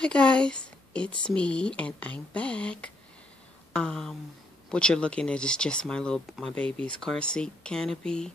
Hi guys, it's me and I'm back. Um, what you're looking at is just my little my baby's car seat canopy,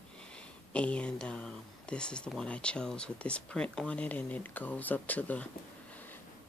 and um, this is the one I chose with this print on it, and it goes up to the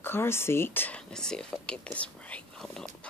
car seat. Let's see if I get this right. Hold up.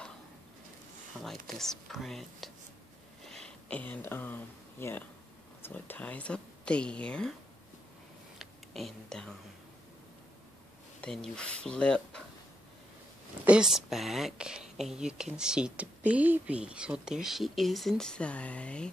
I like this print, and um, yeah, so it ties up there, and um then you flip this back and you can see the baby. So there she is inside.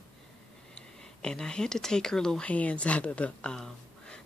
And I had to take her little hands out of the um,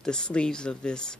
the sleeves of this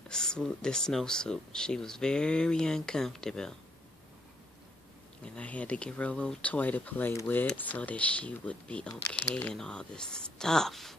this snowsuit. She was very uncomfortable. And I had to give her a little toy to play with so that she would be okay and all this stuff.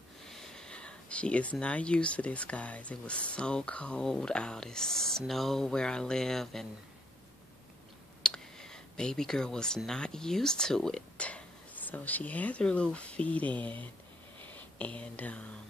She is not used to this, guys. It was so cold out. It's snow where I live, and baby girl was not used to it. So she has her little feet in, and um,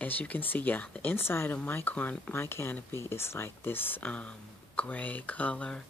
as you can see, yeah, the inside of my corn, my canopy is like this um, gray color.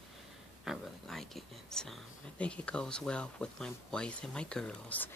I really like it, and so I think it goes well with my boys and my girls.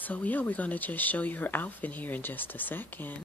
So yeah, we're going to just show you her outfit here in just a second.